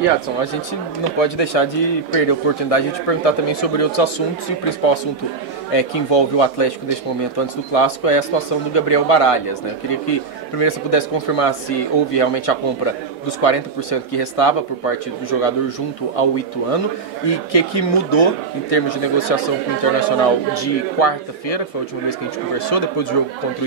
E Adson, a gente não pode deixar de perder a oportunidade de perguntar também sobre outros assuntos e o principal assunto é, que envolve o Atlético neste momento antes do clássico é a situação do Gabriel Baralhas. Né? Eu queria que primeiro você pudesse confirmar se houve realmente a compra dos 40% que restava por parte do jogador junto ao Ituano e o que, que mudou em termos de negociação com o Internacional de quarta-feira, foi a última vez que a gente conversou, depois do jogo contra o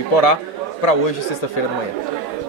Iporá, para hoje, sexta-feira de manhã.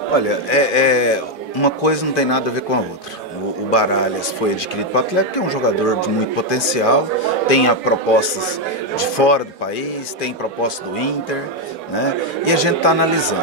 Olha, é, é, uma coisa não tem nada a ver com a outra. O, o Baralhas foi adquirido para o Atlético, que é um jogador de muito potencial, tem propostas de fora do país, tem proposta do Inter, né? E a gente está analisando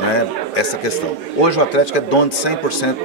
né, essa questão. Hoje o Atlético é dono de 100%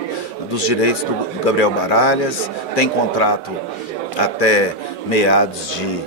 dos direitos do Gabriel Baralhas, tem contrato até meados de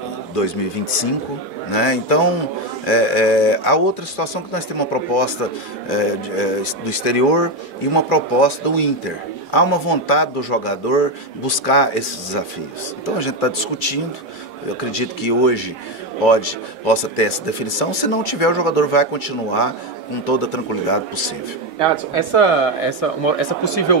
2025, né? Então é, é, a outra situação que nós temos uma proposta é, de, é, do exterior e uma proposta do Inter. Há uma vontade do jogador buscar esses desafios. Então a gente está discutindo. Eu acredito que hoje pode possa ter essa definição. Se não tiver, o jogador vai continuar com toda a tranquilidade possível. Adson, essa, essa, uma, essa possível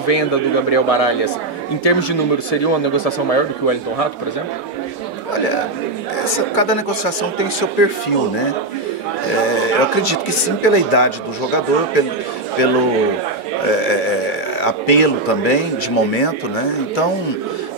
venda do Gabriel Baralhas, em termos de número, seria uma negociação maior do que o Wellington Rato, por exemplo? Olha, essa, cada negociação tem o seu perfil, né? É, eu acredito que sim, pela idade do jogador, pelo, pelo é, é, apelo também de momento, né? Então,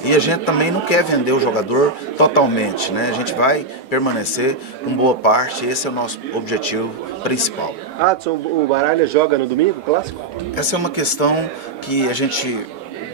e a gente também não quer vender o jogador totalmente, né? A gente vai permanecer com boa parte, esse é o nosso objetivo principal. Adson, o Baralha joga no domingo, clássico? Essa é uma questão que a gente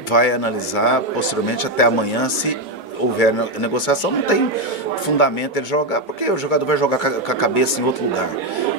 vai analisar posteriormente até amanhã, se houver negociação, não tem fundamento ele jogar, porque o jogador vai jogar com a cabeça em outro lugar.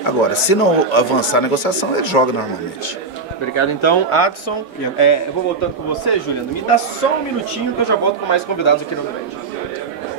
Agora, se não avançar a negociação, ele joga normalmente. Obrigado então, Adson. É, eu vou voltando com você, Juliano. Me dá só um minutinho que eu já volto com mais convidados aqui no Grande.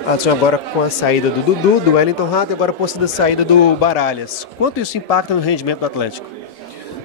Adson, agora com a saída do Dudu, do Wellington Rato e agora a possível saída do Baralhas. Quanto isso impacta no rendimento do Atlético?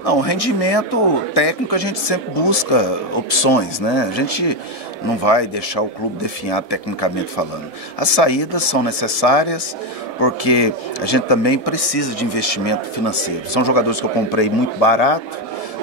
Não, o rendimento técnico a gente sempre busca opções, né? A gente não vai deixar o clube definhado tecnicamente falando. As saídas são necessárias porque a gente também precisa de investimento financeiro. São jogadores que eu comprei muito barato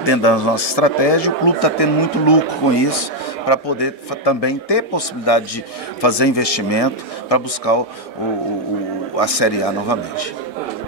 dentro da nossa estratégia. O clube está tendo muito lucro com isso para poder também ter possibilidade de fazer investimento para buscar o, o, o, a Série A novamente.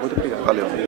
Muito obrigado. Valeu.